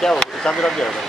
क्या हो? चंद्र भी होगा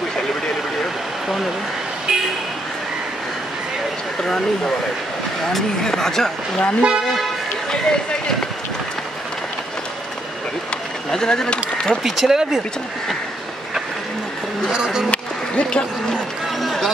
कोई सेलिब्रिटी सेलिब्रिटी है? कौन है रानी। रानी है राजा। रानी है। राजा राजा राजा। थोड़ा पीछे लगा फिर पीछे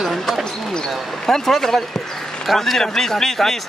घंटा कुछ नहीं है मैम थोड़ा दरवाज़ा प्लीज़ प्लीज़ प्लीज़